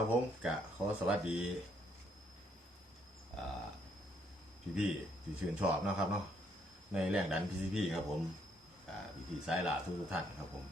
ครับผมกะขอสวัสดีอ่พี่ๆที่ชื่นชอบนะครับเนาะในแรงดัน PCP ครับผมอ่พี่สายหลาทุกท่านครับผม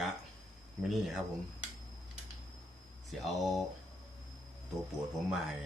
กะไม่นี่ครับผมเสียเอาตัวปวดผมมาให้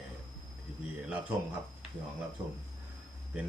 พี่ๆรับชมครับพี่น้องรับชม เป็น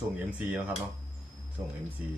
ส่ง MC นะครับเนาะส่งเอ็มซี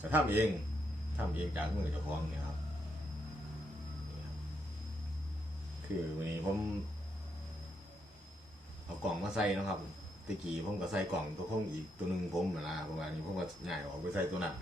จะทำเองทำเองจากมือเจ้าของเนี่ยครับ คือวันนี้ผมเอากล่องมาใส่นะครับตะกี้ผมก็ใส่กล่องตัวของอีกตัวหนึ่งผมนะประมาณนี้ผมก็ง่ายออกไปใส่ตัวนั้น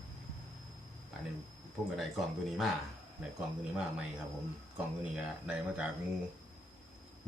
อันนี้ผมก็ได้กล่องตัวนี้มาได้กล่องตัวนี้มาใหม่ครับ ผมกล่องตัวนี้ก็ได้มาจากหมู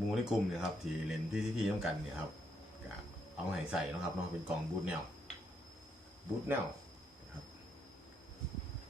มูในกลุ่มเนี่ยครับ ที่เล่นพี่พี่ต้องกันเนี่ยครับเอาให้ใส่นะครับเนาะเป็นกล่องบูทแนวบูทแนวครับ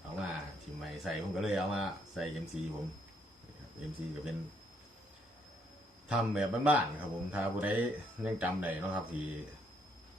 เอามาที่ไม่ใส่ผมก็เลยเอามาใส่ MC ผมนะครับ MC ก็เป็น ทำแบบบ้านๆครับผมถ้าผู้ใดยังจำได้เนาะครับที่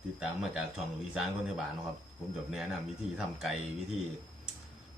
ติดตามมาจากช่องอีสานคนเทบานเนาะครับ ผมจะแนะนำวิธีทำไก่วิธี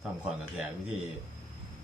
ทำขอนกระแทกวิธี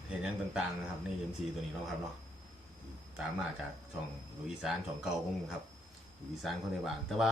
เห็นยังต่างๆนะครับใน MC ตัวนี้เนาะครับเนาะตามมาจากช่องลูกอีสานช่องเก่าผมครับลูกอีสานคนเทบาน แต่ว่า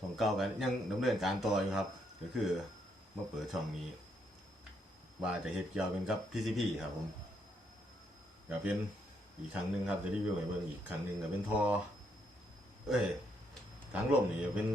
ช่องเก่ากันยังดำเนินการต่ออยู่ครับ ก็คือเมื่อเปิดช่องนี้ ว่าจะเฮ็ดเกี่ยวเป็นกับ PCP ครับผมก็เป็น อีกครั้งหนึ่งครับจะรีวิวให้เบิ่งอีกครั้งหนึ่งก็เป็นทอ เอ้ยทางลมนี่จะเป็น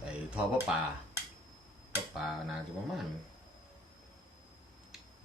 ไอ้ทอประปาประปานาจะประมาณ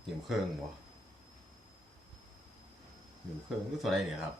หนึ่เครื่องบ่หนึ่เครื่องก็เท่าไรเนี่ยครับ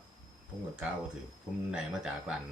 ผมก็ก้าวถือผมไหนมาจากร้าน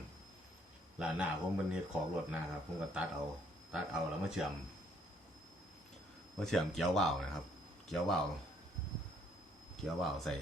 ร้าหน้าผมเป็นเฮ็ดของรถนะครับ ผมก็ตัดเอาตัดเอาแล้วมาเชื่อมมาเชื่อมเกี๊ยวว่าวนะครับ เกี๊ยวว่าวเกี๊ยวว่าวใส่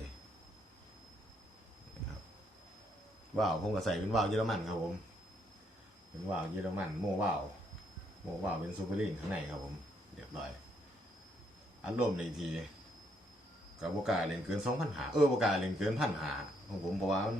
ว่าวผมก็ใส่เป็นว่าวเยอรมันครับผม เป็นว่าวเยอรมันโม่ว่าวโม่ว่าวเป็นซูเปอร์ลินข้างในครับผมเรียบร้อยอันรวมในทีกับบกาเล่นเกินสองพันหาเออบกาเล่นเกินพันหาของผมเพราะว่ามัน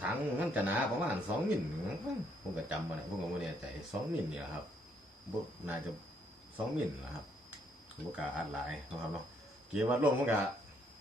ถังมันจะนาประมาณสองมิลผมก็จำมาเนี่ยผมก็ไม่แน่ใจสองมิลเนี่ยครับบกน่าจะสองมิลนะครับบกาอัดหลายนะครับเนาะเกียร์วัดลมผมก็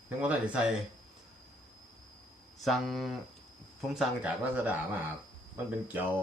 ยังว่าได้ใส่สั่ง ผมสั่งจากลาซาด้ามามันเป็นเกียว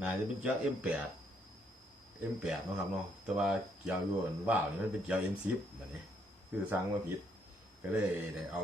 น่าจะเป็นเกียว M8 M8 เอ็มแปดนาะครับเนาะแต่ว่าเกียวอยู่อันว้าวนี่มันเป็นเกียว M10 แบบนี้ คือสั่งมาผิด ก็เลยได้เอา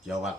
เกียววัด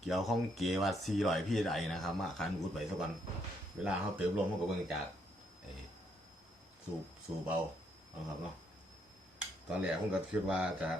เกียวของเกวัด400พี่ใดนะครับมาคันอุดไปสักวันเวลาเขาเติมลมมันก็เบิ่งจากสูบสูบเอาเอาครับเนาะตอนแรกผมก็คิดว่าจะ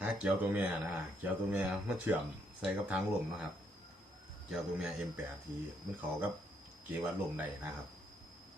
หาเกี๊ยวตัวเมียนะเกี๊ยวตัวเมียมาเชื่อมใส่กับทางลมนะครับ เกี๊ยวตัวเมีย M8 ที่มันเขากับเกียววัดลมได้นะครับ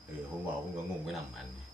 เออผมบอกผมก็งงไปนำอันนี้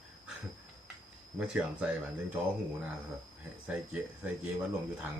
มาเชื่อมใส่แบบเป็นจอหูนะครับใส่เกียใส่เกียววัดลมอยู่ทาง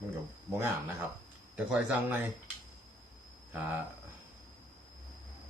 มันก็บ่งามนะครับจะคอยสั่งในถ้า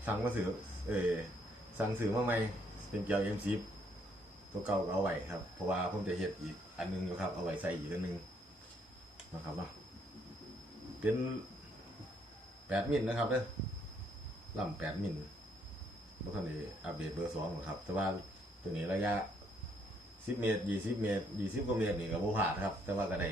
สั่งมาซื้อเออสั่งซื้อมาใหม่เป็นเกียว M10 ตัวเก่าก็เอาไว้ครับ เพราะว่าผมจะเฮ็ดอีกอันหนึงอยู่ครับ เอาไว้ใส่อีกอันหนึง นะครับเนาะเป็นแปดมิลนะครับเด้อลำแปดมิลบ่ทันได้อัปเดตเบอร์สองครับ แต่ว่าตัวนี้ระยะสิบเมตรยี่สิบเมตรยี่สิบกว่าเมตรนี่ก็บ่พลาดครับ แต่ว่าก็ได้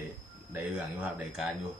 ได้เรื่องอยู่ครับได้การอยู่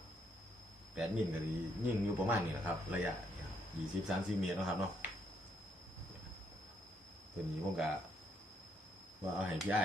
แปดมิลก็ดียิ่งอยู่ประมาณนี้แหละครับ ระยะยี่สิบสามสิบเมตรนะครับเนาะตัวนี้ผมก็ว่าเอาให้พี่ไอ้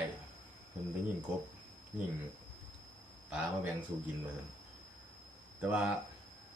มันไปยิงกบยิง ปลามาแบ่งสู่กินเลยแต่ว่า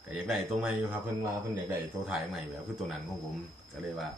ก็อยากได้ตัวใหม่อยู่ครับเพิ่นว่าเพิ่นอยากได้ตัวถ่ายใหม่แบบคือตัวนั้นของผมก็เลยว่า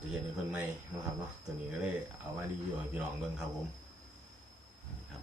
จะเห็นเพิ่นใหม่นะครับเนาะตัวนี้ก็เลยเอามารีวิวให้พี่น้องเบิ่งครับผมนี่ครับ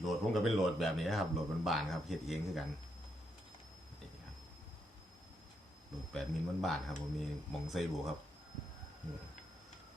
โหลดผมก็เป็นโหลดแบบนี้นะครับโหลดบานๆครับเฮ็ดเองคือกันนี่ครับโหลดแปดมิลบานๆครับผมมีหมองใส่บุครับ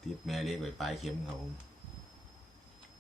ติดแม่เล็กไว้ปลายเข็มครับผม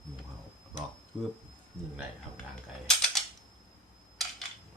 หมูเขาลอกปึ๊บ ยิงไหนครับงางไก่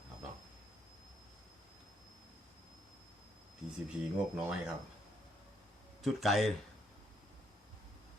ครับเนาะ PCP งบน้อยครับ ชุดไก่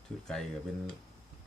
ชุดไก่ก็เป็น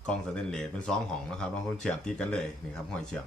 กล้องสแตนเลสเป็นสองห้องนะครับบาคนเชื่อมติดกันเลยนี่ครับห้อยเชื่อม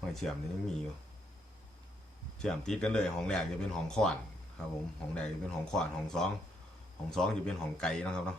ห้อยเชื่อมนี่ยังมีอยู่เชื่อมติดกันเลยห้องแรกจะเป็นห้องขวานครับผมห้องแรกจะเป็นห้องขวานห้องสองห้องสองจะเป็นห้องไก่นะครับเนาะ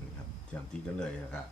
นี่ครับเชื่อมติดกันเลยนะครับ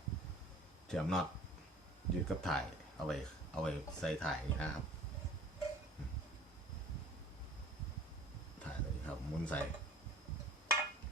เสียมน็อต ยึดกับถ่ายเอาไว้เอาไว้ใส่ถ่ายนี่นะครับ ถ่ายตัวนี้ครับมุนใส่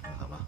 นะครับเนาะ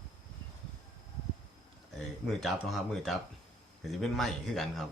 ไอ้มือจับนะครับ มือจับก็จะเป็นไม้คือกันครับ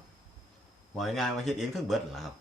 บอกง่ายๆว่าเฮ็ดเองทั้งเบิดแหละครับ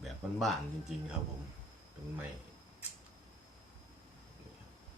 แบบบ้านๆจริง ๆ ครับ ผมเป็นไม้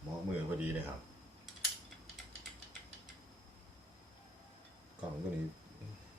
หมาะมือพอดีเลยครับกล่องตัวนี้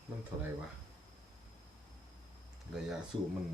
มันเท่าไรวะ ระยะสูบมัน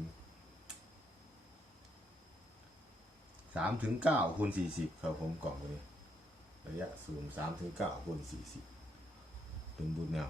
สามถึงเก้าคูณสี่สิบครับผมกล่องตัวนี้ ระยะสูงสามถึงเก้าคูณสี่สิบเป็นบูทแนว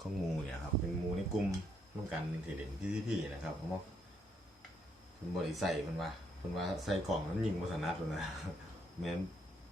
ของมูเนี่ยครับ เป็นมูในกลุ่มต้องการเทเด่นพี่พี่นะครับผมว่าเป็นบริใส่เพิ่นว่าเพิ่นว่าใส่กล่องนั้นยิงบสนัดเลยนะแม่น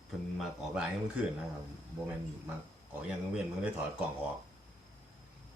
เพิ่นมาออกลายให้มันขึ้นนะครับโบแมนมา ออกยังเว้นเพิ่นได้ถอดกล่องออก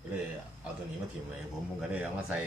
ก็เลยเอาตัวนี้มาถิ่มเลยผมผมก็ได้เอามาใส่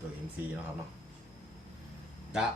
ตัว MC เนะครับเนาะกะ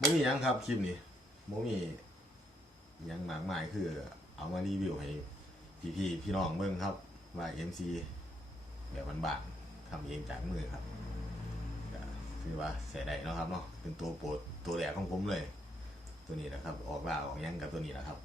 บ่มียังครับคลิปนี้บ่มียังมากมายคือ เอามารีวิวให้พี่พี่ๆพี่น้องเบิ่งครับว่า MC แบบบานๆทำเองจากมือครับก็ถือว่าเสียดายเนาะครับเนาะเป็นตัวโปรดตัวแรกของผมเลย ตัวนี้นะครับ ออกล่าออกยังกับตัวนี้นะครับ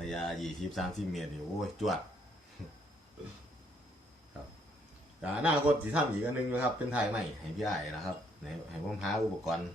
ระยะ20 30เมตรนี่โอ้ยจวดก็อนาคตสิทำอีกอันหนึงนะครับ เป็นไทยใหม่ให้พี่ไอ้นะครับในให้ผมหาอุปกรณ์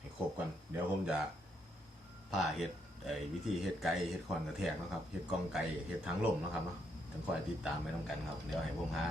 ให้ครบกันเดี๋ยวผมจะพาเฮ็ดวิธีเฮ็ดไก่เฮ็ดคอนกระแทกนะครับเฮ็ดกองไก่เฮ็ดทั้งลมนะครับเนาะต้งคอยติดตามไปน้กันครับ เดี๋ยวให้ผมหา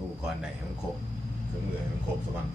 อุปกรณ์ใดให้มันครบเครื่องมือให้มันครบซะก่อน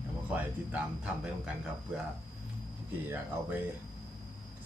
เดี๋ยวมาคอยติดตามทำไปน้กันครับ เพื่อ พี่อยากเอาไป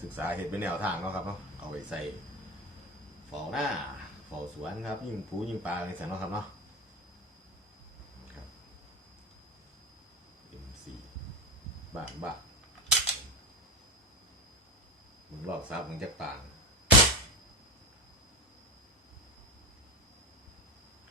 ศึกษาเฮ็ดเป็นแนวทางเนาะครับเนาะเอาไปใส่เฝ้าหน้าเฝ้าสวนครับ ยิ่งผูยิ่งปลาอะไรสันเนาะครับเนาะ M4 บ้างบ้างมึงรอบซับมึงจะป่าง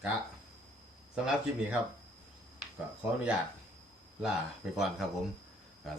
กะสำหรับคลิปนี้ครับ ก็ขออนุญาตลาไปก่อนครับผม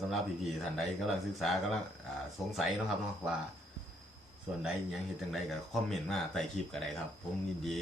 สำหรับพี่ๆท่านใดกำลังศึกษากำลังสงสัยนะครับเนาะว่า ส่วนใดยังเห็นจังใดก็คอมเมนต์มาใต้คลิปก็ได้ครับ ผมยินดี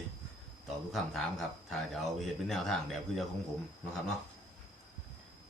ตอบทุกคำถามครับ ถ้าจะเอาเห็นเป็นแนวทางแบบคือจะของผมนะครับเนาะ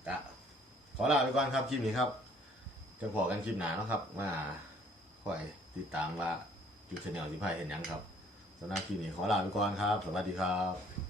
ก็ขอลาไปก่อนครับคลิปนี้ครับ จะพอกันคลิปหนาเนาะครับว่าคอยติดตามว่าจุดเชนแนลที่พายเห็นยังครับสำหรับคลิปนี้ขอลาไปก่อนครับ สวัสดีครับ